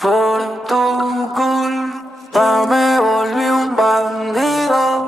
Por tu culpa me volví un bandido,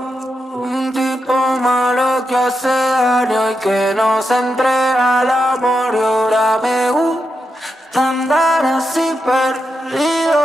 un tipo malo que hace daño y que no se entrega al amor. Y ahora me gusta andar así perdido.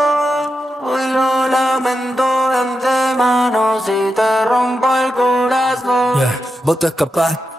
Y lo lamento de antemano si te rompo el corazón. Yeah, vos te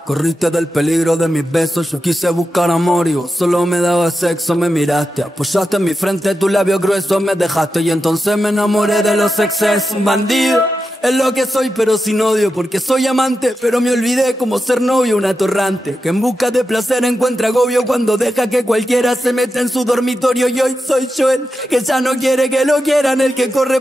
Corriste del peligro de mis besos, yo quise buscar amor y vos solo me dabas sexo, me miraste, apoyaste en mi frente tu labio grueso, me dejaste y entonces me enamoré de los excesos, bandido. Es lo que soy pero sin odio Porque soy amante pero me olvidé como ser novio Un atorrante que en busca de placer encuentra agobio Cuando deja que cualquiera se meta en su dormitorio. Y hoy soy yo el que ya no quiere que lo quieran El que corre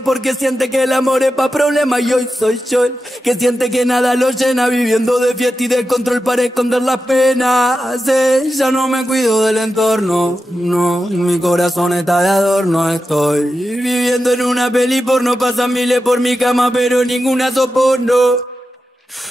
porque siente que el amor es pa' problema. Y hoy soy yo el que siente que nada lo llena Viviendo de fiesta y de control para esconder la pena sí, Ya no me cuido del entorno No, mi corazón está de adorno Estoy viviendo en una peli porno Pasan miles por mi cama pero ninguna soporno.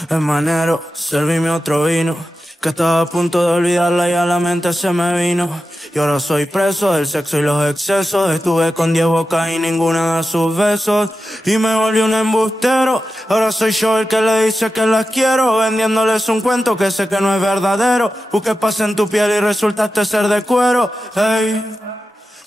Es manero, servime otro vino. Que estaba a punto de olvidarla y a la mente se me vino. Y ahora soy preso del sexo y los excesos. Estuve con diez bocas y ninguna de sus besos. Y me volví un embustero. Ahora soy yo el que le dice que las quiero. Vendiéndoles un cuento que sé que no es verdadero. Busqué paz en tu piel y resultaste ser de cuero. Hey.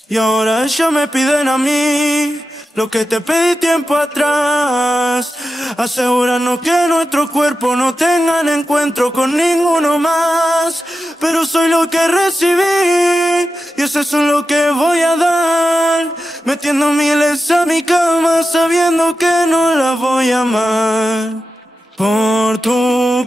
Y ahora ellos me piden a mí lo que te pedí tiempo atrás. Asegúranos que nuestro cuerpo no tengan encuentro con ninguno más. Pero soy lo que recibí y eso es lo que voy a dar. Metiendo miles a mi cama sabiendo que no la voy a amar. Por tu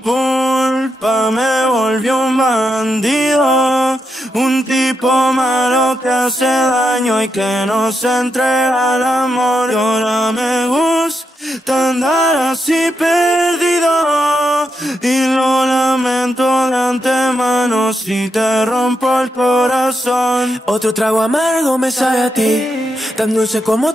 culpa me volvió un bandido, un tipo malo que hace daño y que no se entrega al amor. Y ahora me gusta andar así perdido y lo lamento de antemano si te rompo el corazón. Otro trago amargo me sabe a ti, tan dulce como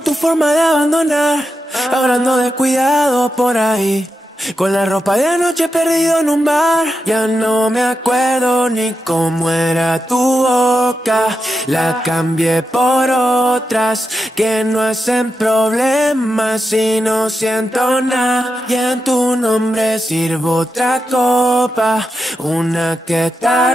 tu forma de abandonar, hablando de cuidado por ahí. Con la ropa de anoche perdido en un bar Ya no me acuerdo ni cómo era tu boca. La cambié por otras Que no hacen problemas y no siento nada. Y en tu nombre sirvo otra copa Una que está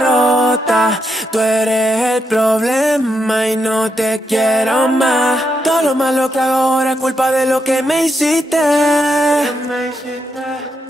rota. Tú eres el problema y no te quiero más. Todo lo malo que hago ahora es culpa de lo que me hiciste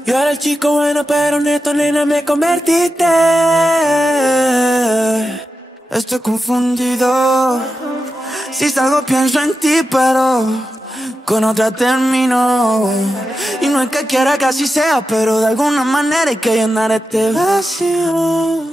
yo era el chico bueno, pero neto, nena, me convertiste. Estoy confundido. Si salgo pienso en ti, pero con otra termino. Y no es que quiera que así sea, pero de alguna manera hay que llenar este vacío.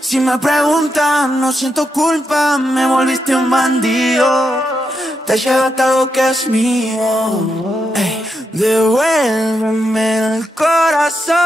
Si me preguntan, no siento culpa, me volviste un bandido. Te llevaste algo que es mío. Devuélveme el corazón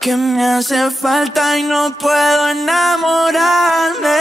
que me hace falta y no puedo enamorarme.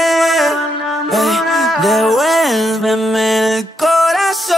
devuélveme el corazón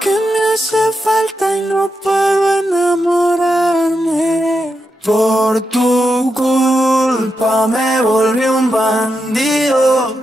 que me hace falta y no puedo enamorarme. Por tu culpa me volví un bandido.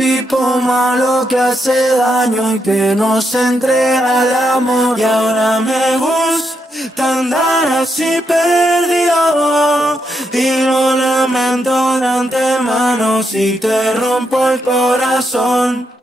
Tipo malo que hace daño y que no se entrega al amor. Y ahora me gusta andar así perdido. Y lo lamento de antemano si te rompo el corazón.